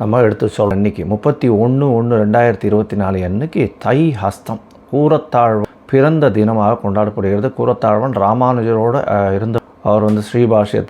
நம்ம எடுத்து சொல்கிறோம் இன்னைக்கு. முப்பத்தி ஒன்று ஒன்று ரெண்டாயிரத்தி இருபத்தி நாலு அன்னைக்கு தை ஹஸ்தம். கூரத்தாழ்வு பிறந்த தினமாக கொண்டாடப்படுகிறது. கூரத்தாழ்வன் ராமானுஜரோட இருந்த அவர் வந்து ஸ்ரீபாஷ்ய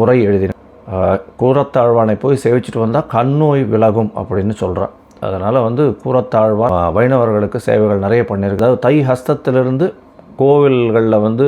உரை எழுதினார் கூரத்தாழ்வானை போய் சேவிச்சுட்டு வந்தால் கண்ணோய் விலகும் அப்படின்னு சொல்கிறார் அதனால் வந்து கூரத்தாழ்வான் வைணவர்களுக்கு சேவைகள் நிறைய பண்ணியிருக்கு. அதாவது தை ஹஸ்தத்திலிருந்து கோவில்களில் வந்து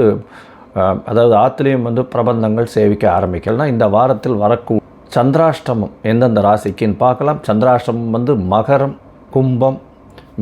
அதாவது ஆத்திலையும் வந்து பிரபந்தங்கள் சேவிக்க ஆரம்பிக்கலாம் இந்த வாரத்தில் வரக்கூ சந்திராஷ்டமம் எந்தெந்த ராசிக்குன்னு பார்க்கலாம். சந்திராஷ்டமம் வந்து மகரம் கும்பம்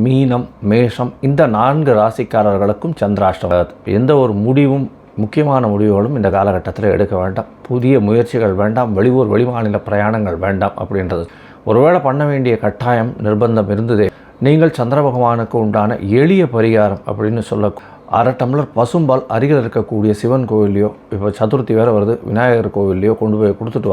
மீனம் மேஷம் இந்த நான்கு ராசிக்காரர்களுக்கும் சந்திராஷ்டமம். எந்த ஒரு முடிவும் முக்கியமான முடிவுகளும் இந்த காலகட்டத்தில் எடுக்க வேண்டாம். புதிய முயற்சிகள் வேண்டாம் வெளியூர் வெளிமாநில பிரயாணங்கள் வேண்டாம் அப்படின்றது. ஒருவேளை பண்ண வேண்டிய கட்டாயம் நிர்பந்தம் இருந்ததே நீங்கள் சந்திர பகவானுக்கு உண்டான எளிய பரிகாரம் அப்படின்னு சொல்ல அரை டம்ளர் பசும்பால் அருகில் இருக்கக்கூடிய சிவன் கோவில்லையோ இப்போ சதுர்த்தி வேறு வருது விநாயகர் கோவில்லையோ கொண்டு போய் கொடுத்துட்டு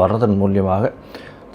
வர்றதன் மூலியமாக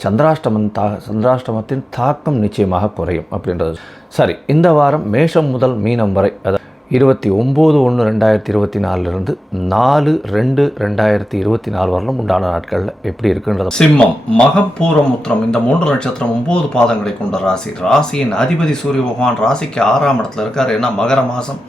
சந்திராஷ்டமன் தா சந்திராஷ்டமத்தின் தாக்கம் நிச்சயமாக குறையும் அப்படின்றது. சரி இந்த வாரம் மேஷம் முதல் மீனம் வரை அதாவது இருபத்தி ஒம்பது ஒன்று ரெண்டாயிரத்தி இருபத்தி நாலுலேருந்து நாலு ரெண்டு ரெண்டாயிரத்தி இருபத்தி நாலு வரலும் உண்டான நாட்களில் எப்படி இருக்குன்றது சிம்மம் மகப்பூரம் உத்திரம் இந்த மூன்று நட்சத்திரம் ஒம்பது பாதங்களை கொண்ட ராசி. ராசியின் அதிபதி சூரிய பகவான் ராசிக்கு ஆறாம் இடத்துல இருக்கார். ஏன்னா மகர மாதம்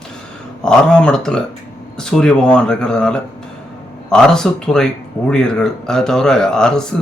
ஆறாம் இடத்துல சூரிய பகவான் இருக்கிறதுனால அரசு துறை ஊழியர்கள் அதை தவிர அரசு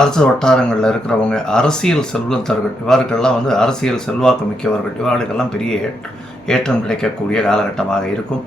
அரசு வட்டாரங்களில் இருக்கிறவங்க அரசியல் செல்வந்தர்கள் இவருக்கெல்லாம் வந்து அரசியல் செல்வாக்கு மிக்கவர்கள் இவர்களுக்கெல்லாம் பெரிய ஏற்றம் கிடைக்கக்கூடிய காலகட்டமாக இருக்கும்.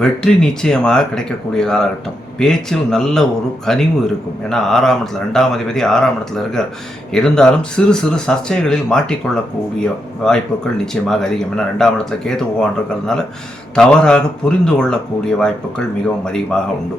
வெற்றி நிச்சயமாக கிடைக்கக்கூடிய காலகட்டம். பேச்சில் நல்ல ஒரு கனிவு இருக்கும். ஏன்னா ஆறாம் இடத்துல ரெண்டாம் அதிபதி ஆறாம் இடத்துல இருக்கார். இருந்தாலும் சிறு சிறு சர்ச்சைகளில் மாட்டிக்கொள்ளக்கூடிய வாய்ப்புகள் நிச்சயமாக அதிகம். ஏன்னா ரெண்டாம் இடத்துல கேது பகவான் இருக்கிறதுனால தவறாக புரிந்து கொள்ளக்கூடிய வாய்ப்புகள் மிகவும் அதிகமாக உண்டு.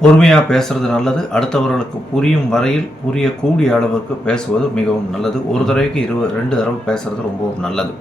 பொறுமையாக பேசுறது நல்லது. அடுத்தவர்களுக்கு புரியும் வரையில் புரியக்கூடிய அளவுக்கு பேசுவது மிகவும் நல்லது. ஒரு தடவைக்கு இருபது ரெண்டு தடவை பேசுறது ரொம்பவும் நல்லது.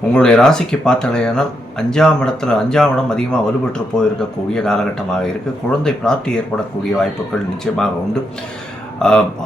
உங்களுடைய ராசிக்கு பார்த்தலையானால் அஞ்சாம் இடத்துல அஞ்சாம் இடம் அதிகமாக வலுப்பெற்று போயிருக்கக்கூடிய காலகட்டமாக இருக்குது குழந்தை பிராப்தி ஏற்படக்கூடிய வாய்ப்புகள் நிச்சயமாக உண்டு.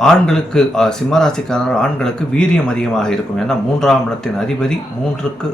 ஆண்களுக்கு சிம்மராசிக்காரர் ஆண்களுக்கு வீரியம் அதிகமாக இருக்கும். ஏன்னா மூன்றாம் இடத்தின் அதிபதி மூன்றுக்கு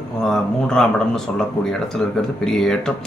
மூன்றாம் இடம்னு சொல்லக்கூடிய இடத்துல இருக்கிறது பெரிய ஏற்றம்.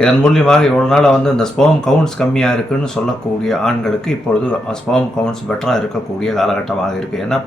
இதன் மூலியமாக இவ்வளோ நாள் வந்து இந்த ஸ்போம் கவுண்ட்ஸ் கம்மியாக இருக்குன்னு சொல்லக்கூடிய ஆண்களுக்கு இப்பொழுது ஸ்போம் கவுண்ட்ஸ் பெட்டராக இருக்கக்கூடிய காலகட்டமாக இருக்குது ஏன்னா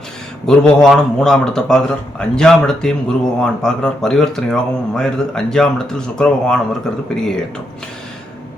குரு பகவானும் மூணாம் இடத்தை பார்க்குறார். அஞ்சாம் இடத்தையும் குரு பகவான் பார்க்குறார். பரிவர்த்தனை யோகமும் அமையிறது. அஞ்சாம் இடத்தில் சுக்கர பகவானும் இருக்கிறது பெரிய ஏற்றம்.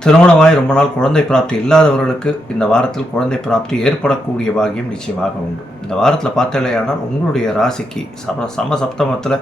திருமணமாய் ரொம்ப நாள் குழந்தை பிராப்தி இல்லாதவர்களுக்கு இந்த வாரத்தில் குழந்தை பிராப்தி ஏற்படக்கூடிய பாகியம் நிச்சயமாக உண்டு. இந்த வாரத்தில் பார்த்தாலேயானால் உங்களுடைய ராசிக்கு சம சம சப்தமத்தில்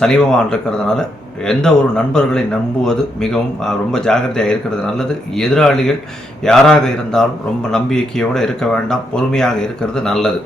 சனி பகவான் இருக்கிறதுனால எந்த ஒரு நண்பர்களை நம்புவது மிகவும் ரொம்ப ஜாகிரதையாக இருக்கிறது நல்லது. எதிராளிகள் யாராக இருந்தாலும் ரொம்ப நம்பிக்கையோடு இருக்க வேண்டாம். பொறுமையாக இருக்கிறது நல்லது.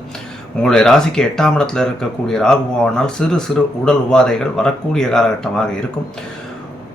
உங்களுடைய ராசிக்கு எட்டாம் இடத்தில் இருக்கக்கூடிய ராகுபவானால் சிறு சிறு உடல் உபாதைகள் வரக்கூடிய காலகட்டமாக இருக்கும்.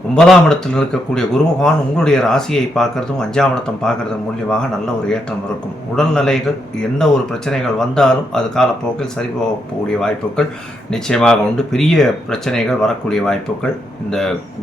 ஒன்பதாம் இடத்தில் இருக்கக்கூடிய குரு பகவான் உங்களுடைய ராசியை பார்க்கறதும் அஞ்சாம் இடத்தம் பார்க்கறது மூலியமாக நல்ல ஒரு ஏற்றம் இருக்கும். உடல்நிலைகள் என்ன ஒரு பிரச்சனைகள் வந்தாலும் அது காலப்போக்கில் சரி போகக்கூடிய வாய்ப்புகள் நிச்சயமாக உண்டு. பெரிய பிரச்சனைகள் வரக்கூடிய வாய்ப்புகள் இந்த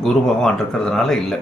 குரு பகவான் இருக்கிறதுனால இல்லை.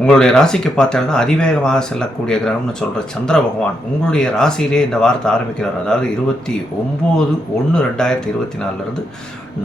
உங்களுடைய ராசிக்கு பார்த்தோம்னா அதிவேகமாக செல்லக்கூடிய கிரகம்னு சொல்கிற சந்திர பகவான் உங்களுடைய ராசியிலே இந்த வாரத்தை ஆரம்பிக்கிறார். அதாவது இருபத்தி ஒம்பது ஒன்று ரெண்டாயிரத்தி இருபத்தி நாலுலேருந்து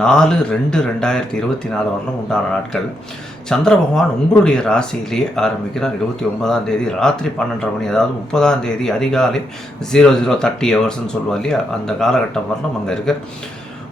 நாலு ரெண்டு ரெண்டாயிரத்தி இருபத்தி நாலு வரலும் உண்டான நாட்கள். சந்திர பகவான் உங்களுடைய ராசியிலேயே ஆரம்பிக்கிறார். இருபத்தி ஒன்பதாம் தேதி ராத்திரி பன்னெண்டரை மணி அதாவது முப்பதாம் தேதி அதிகாலை ஜீரோ ஜீரோ தேர்ட்டி ஹவர்ஸ்னு சொல்லுவோம் இல்லையா? அந்த காலகட்டம் வரலும் அங்கே இருக்க.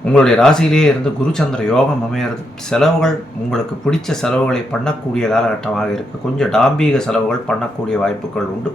உங்களுடைய ராசியிலேயே இருந்து குருச்சந்திர யோகம் அமையிறது. செலவுகள் உங்களுக்கு பிடிச்ச செலவுகளை பண்ணக்கூடிய காலகட்டமாக இருக்குது கொஞ்சம் டாம்பீக செலவுகள் பண்ணக்கூடிய வாய்ப்புகள் உண்டு.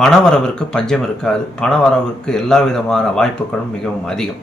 பணவரவிற்கு பஞ்சம் இருக்காது. பணவரவிற்கு எல்லா விதமான வாய்ப்புகளும் மிகவும் அதிகம்.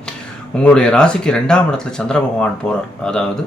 உங்களுடைய ராசிக்கு ரெண்டாம் இடத்துல சந்திர பகவான் போகிறார் அதாவது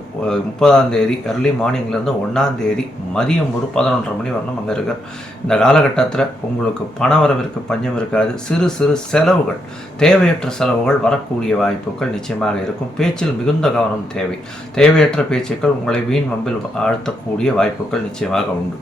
முப்பதாம் தேதி அர்லி மார்னிங்லேருந்து ஒன்றாம் தேதி மதியம் ஒரு பதினொன்றரை மணி வரணும் அங்கே இருக்கார். இந்த காலகட்டத்தில் உங்களுக்கு பண வரவிற்கு பஞ்சம் இருக்காது. சிறு சிறு செலவுகள் தேவையற்ற செலவுகள் வரக்கூடிய வாய்ப்புகள் நிச்சயமாக இருக்கும். பேச்சில் மிகுந்த கவனம் தேவை. தேவையற்ற பேச்சுக்கள் உங்களை வீண் வம்பில் ஆழ்த்தக்கூடிய வாய்ப்புகள் நிச்சயமாக உண்டு.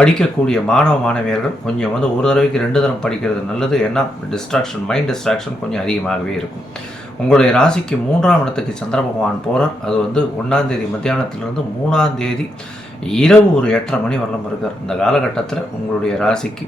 படிக்கக்கூடிய மாணவ மாணவியர்கள் கொஞ்சம் வந்து ஒரு தடவைக்கு ரெண்டு தரம் படிக்கிறது நல்லது. ஏன்னா டிஸ்ட்ராக்ஷன் மைண்ட் டிஸ்ட்ராக்ஷன் கொஞ்சம் அதிகமாகவே இருக்கும். உங்களுடைய ராசிக்கு மூன்றாம் இடத்துக்கு சந்திர பகவான் போகிறார் அது வந்து ஒன்றாம் தேதி மத்தியானத்திலிருந்து மூணாம் தேதி இரவு ஒரு எட்டரை மணி வரலும் இருக்கார். இந்த காலகட்டத்தில் உங்களுடைய ராசிக்கு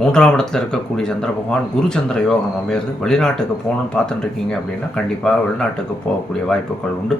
மூன்றாம் இடத்துல இருக்கக்கூடிய சந்திர பகவான் குரு சந்திர யோகம் அமையிறது. வெளிநாட்டுக்கு போகணும்னு பார்த்துட்டுருக்கீங்க அப்படின்னா கண்டிப்பாக வெளிநாட்டுக்கு போகக்கூடிய வாய்ப்புகள் உண்டு.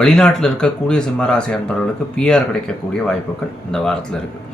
வெளிநாட்டில் இருக்கக்கூடிய சிம்மராசி அன்பர்களுக்கு பிஆர் கிடைக்கக்கூடிய வாய்ப்புகள் இந்த வாரத்தில் இருக்குது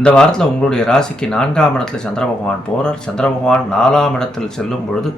இந்த வாரத்தில் உங்களுடைய ராசிக்கு நான்காம் இடத்துல சந்திர பகவான் போகிறார் சந்திர பகவான் நாலாம் இடத்தில் செல்லும் பொழுது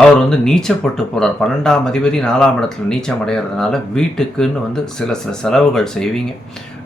அவர் வந்து நீச்சப்பட்டு போகிறார் பன்னெண்டாம் அதிபதி நாலாம் இடத்துல நீச்சம் அடைகிறதுனால வீட்டுக்குன்னு வந்து சில சில செலவுகள் செய்வீங்க.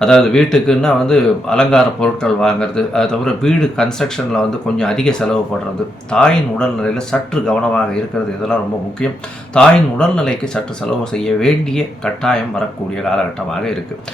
அதாவது வீட்டுக்குன்னா வந்து அலங்கார பொருட்கள் வாங்குறது அது தவிர வீடு கன்ஸ்ட்ரக்ஷனில் வந்து கொஞ்சம் அதிக செலவு படுறது தாயின் உடல்நிலையில் சற்று கவனமாக இருக்கிறது இதெல்லாம் ரொம்ப முக்கியம். தாயின் உடல்நிலைக்கு சற்று செலவு செய்ய வேண்டிய கட்டாயம் வரக்கூடிய காலகட்டமாக இருக்குது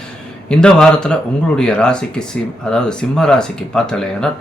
இந்த வாரத்தில் உங்களுடைய ராசிக்கு சிம் அதாவது சிம்ம ராசிக்கு பார்த்தலையானால்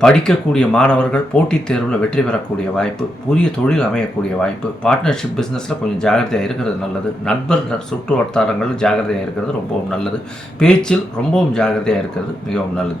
படிக்கக்கூடிய மாணவர்கள் போட்டித் தேர்வில் வெற்றி பெறக்கூடிய வாய்ப்பு புதிய தொழில் அமையக்கூடிய வாய்ப்பு பார்ட்னர்ஷிப் பிஸ்னஸில் கொஞ்சம் ஜாகிரதையாக இருக்கிறது நல்லது. நண்பர் ந- சுற்று வட்டாரங்களில் ஜாகிரதையாக இருக்கிறது ரொம்பவும் நல்லது. பேச்சில் ரொம்பவும் ஜாகிரதையாக இருக்கிறது மிகவும் நல்லது.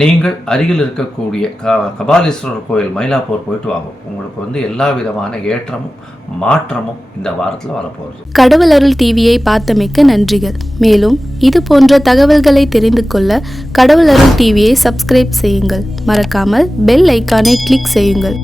நீங்கள் அருகில் இருக்கக்கூடிய க கபாலீஸ்வரர் கோயில் மயிலாப்பூர் போயிட்டு வாங்க. உங்களுக்கு வந்து எல்லா விதமான ஏற்றமும் மாற்றமும் இந்த வாரத்தில் வரப்போகுது. கடவுள் அருள் டிவியை பார்த்தமைக்க நன்றிகள். மேலும் இது போன்ற தகவல்களை தெரிந்து கொள்ள கடவுள் அருள் டிவியை சப்ஸ்கிரைப் செய்யுங்கள். மறக்காமல் பெல் ஐக்கானை கிளிக் செய்யுங்கள்.